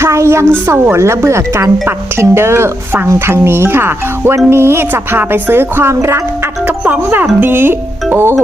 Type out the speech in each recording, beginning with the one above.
ใครยังโสดและเบื่อการปัด Tinder ฟังทางนี้ค่ะ วันนี้จะพาไปซื้อความรักอัดกระป๋องแบบนี้ โอ้โห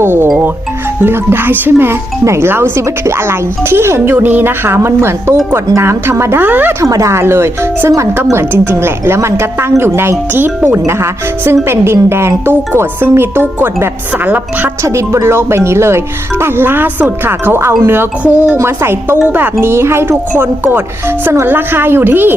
เลือกได้ใช่ไหมไหนเล่าสิว่าคืออะไร ที่เห็นอยู่นี้นะคะ มันเหมือนตู้กดน้ำธรรมดาธรรมดาเลย ซึ่งมันก็เหมือนจริง ๆ แหละ แล้วมันก็ตั้งอยู่ในญี่ปุ่นนะคะ ซึ่งเป็นดินแดนตู้กด ซึ่งมีตู้กดแบบสารพัดชนิดบนโลกใบนี้เลย แต่ล่าสุดค่ะเขาเอาเนื้อคู่มาใส่ตู้แบบนี้ให้ทุกคนกด สนนราคาอยู่ที่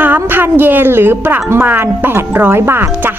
3,000 เยนหรือประมาณ 800 บาทจ้ะ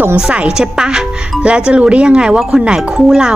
สงสัยใช่ปะ แล้วจะรู้ได้ยังไงว่าคนไหนคู่เรา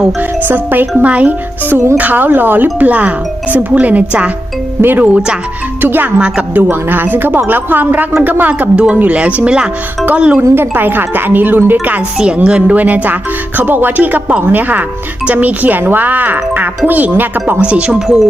สเปคไหม สูงเขาหล่อหรือเปล่า ซึ่งพูดเลยนะจ๊ะ ไม่รู้จ้ะ ทุกอย่างมากับดวงนะคะ ซึ่งเขาบอกแล้วความรักมันก็มากับดวงอยู่แล้วใช่ไหมล่ะ ก็ลุ้นกันไปค่ะ แต่อันนี้ลุ้นด้วยการเสียเงินด้วยนะจ๊ะ เขาบอกว่าที่กระป๋องเนี่ยค่ะ จะมีเขียนว่าอ่าผู้หญิงเนี่ยกระป๋องสีชมพู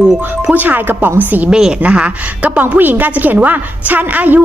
ผู้ชายกระป๋องสีเบจนะคะ กระป๋องผู้หญิงก็จะเขียนว่าฉันอายุ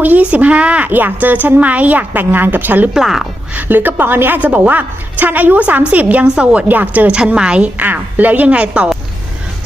25 อยากเจอฉันไหมอยากแต่งงานกับฉันหรือเปล่า หรือกระป๋องอันนี้อาจจะบอกว่า ฉันอายุ 30 ยังโสด อยากเจอฉันไหมอ้าวแล้วยังไงต่อ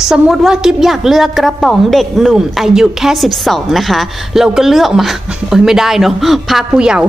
สมมุติว่ากิฟอยากเลือกกระป๋องเด็กหนุ่ม อายุแค่ 12 นะคะ เราก็เลือกออกมาโอ้ยไม่ได้เนาะภาคผู้เยาว์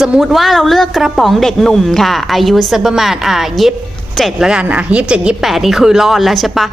สมมุติว่าเราเลือกกระป๋องเด็กหนุ่มค่ะ อายุสักประมาณอ่ายิบ เจ็ดแล้วกันอะยี่สิบเจ็ดยี่แปดนี่คือรอดแล้วใช่ปะ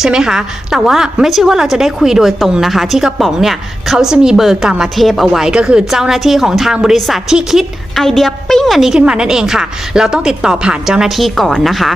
ใช่ไหมคะ แต่ว่าไม่ใช่ว่าเราจะได้คุยโดยตรงนะคะ ที่กระป๋องเนี่ยเขาจะมีเบอร์กรรมเทพเอาไว้ ก็คือเจ้าหน้าที่ของทางบริษัทที่คิดไอเดียปิ้งอันนี้ขึ้นมานั่นเองค่ะ เราต้องติดต่อผ่านเจ้าหน้าที่ก่อนนะคะ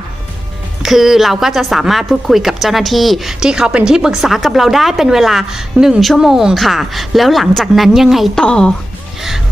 คือเราก็จะสามารถพูดคุยกับเจ้าหน้าที่ ที่เขาเป็นที่ปรึกษากับเราได้เป็นเวลา 1 ชั่วโมงค่ะ แล้วหลังจากนั้นยังไงต่อ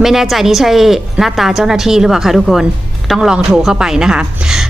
ไม่แน่ใจนี่ใช่หน้าตาเจ้าหน้าที่หรือเปล่าคะทุกคนต้องลองโทรเข้าไปนะคะ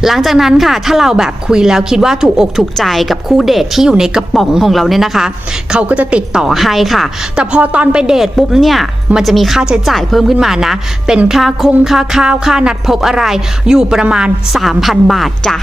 หลังจากนั้นค่ะ ถ้าเราแบบคุยแล้วคิดว่าถูกอกถูกใจกับคู่เดทที่อยู่ในกระป๋องของเราเนี่ยนะคะ เขาก็จะติดต่อให้ค่ะ แต่พอตอนไปเดทปุ๊บเนี่ย มันจะมีค่าใช้จ่ายเพิ่มขึ้นมานะ เป็นค่าคงค่าข้าวค่านัดพบอะไร อยู่ประมาณ 3,000 บาทจ้ะ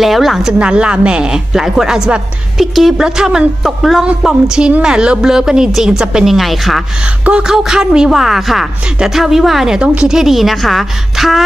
แล้วหลังจากนั้นล่ะแหม หลายคนอาจจะแบบพี่กิฟต์แล้วถ้ามันตกล่องป่องชิ้นแหมเลิฟเลิฟกันจริงๆจะเป็นยังไงคะก็เข้าขั้นวิวาค่ะ แต่ถ้าวิวาเนี่ยต้องคิดให้ดีนะคะ ถ้า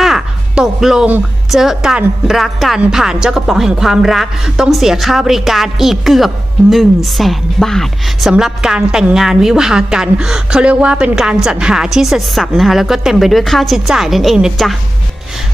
ตกลงเจอกันรักกันผ่านเจ้ากระป๋องแห่งความรัก ต้องเสียค่าบริการอีกเกือบ 1 0 0 0 0แสนบาทสำหรับการแต่งงานวิวากัน เขาเรียกว่าเป็นการจัดหาที่เสร็จสับนะคะแล้วก็เต็มไปด้วยค่าใช้จ่ายนั่นเองนะจ๊ะ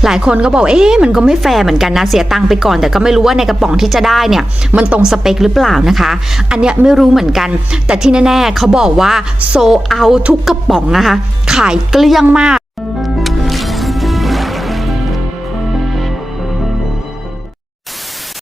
หลายคนก็บอก เอ๊ะ มันก็ไม่แฟร์เหมือนกันนะ เสียตังค์ไปก่อน แต่ก็ไม่รู้ว่าในกระป๋องที่จะได้เนี่ย มันตรงสเปคหรือเปล่านะคะ อันเนี้ยไม่รู้เหมือนกัน แต่ที่แน่ ๆ เขาบอกว่าโซเอาทุกกระป๋องนะคะ ขายเกลี้ยงมาก